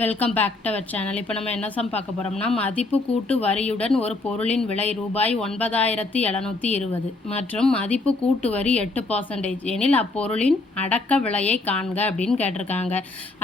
Welcome back to our channel இப்போ நம்ம என்ன சம் பார்க்க போகிறோம்னா மதிப்பு கூட்டு வரியுடன் ஒரு பொருளின் விலை ரூபாய் ஒன்பதாயிரத்தி எழுநூற்றி இருபது மற்றும் மதிப்பு கூட்டு வரி எட்டு பர்சன்டேஜ் எனில் அப்பொருளின் அடக்க விலையை காண்க அப்படின்னு கேட்டிருக்காங்க.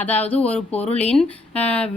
அதாவது ஒரு பொருளின்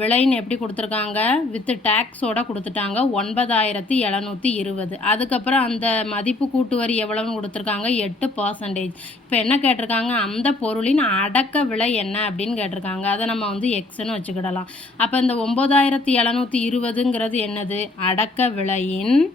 விலைன்னு எப்படி கொடுத்துருக்காங்க? வித் டேக்ஸோட கொடுத்துட்டாங்க. ஒன்பதாயிரத்தி எழுநூற்றி இருபது. அதுக்கப்புறம் அந்த மதிப்பு கூட்டு வரி எவ்வளவுன்னு கொடுத்துருக்காங்க? எட்டு பர்சன்டேஜ் இப்போ என்ன கேட்டிருக்காங்க? அந்த பொருளின் அடக்க விலை என்ன அப்படின்னு கேட்டிருக்காங்க. அதை நம்ம வந்து எக்ஸ்ன்னு வச்சுக்கிடலாம் அப்போ இந்த ஒம்பதாயிரத்தி எழுநூற்றி இருபதுங்கிறது என்னது? அடக்க விலையின்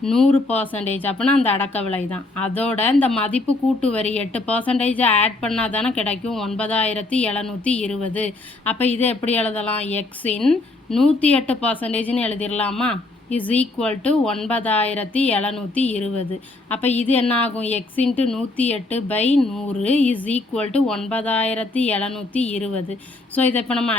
நூறு பர்சன்டேஜ் அப்படின்னா அந்த அடக்க விலை தான். அதோட இந்த மதிப்பு கூட்டு வரி எட்டு பர்சன்டேஜை ஆட் பண்ணால் தானே கிடைக்கும்? ஒன்பதாயிரத்தி எழுநூற்றி இருபது. அப்போ இதை எப்படி எழுதலாம்? எக்ஸின் நூற்றி எட்டு பர்சன்டேஜ்னு எழுதிடலாமா இஸ் ஈக்குவல் டு ஒன்பதாயிரத்தி எழுநூற்றி இருபது. அப்போ இது என்ன ஆகும் எக்ஸ் இன்ட்டு நூற்றி எட்டு பை நூறு இஸ் ஈக்குவல் டு ஒன்பதாயிரத்தி எழுநூற்றி இருபது. ஸோ இதை இப்போ நம்ம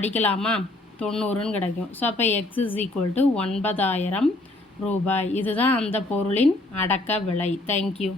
அடிக்கலாமா? தொண்ணூறுன்னு கிடைக்கும். ஸோ அப்போ எக்ஸ் இஸ் ஈக்குவல் டு ஒன்பதாயிரம் ரூபாய். இதுதான் அந்த பொருளின் அடக்க விலை. தேங்க்யூ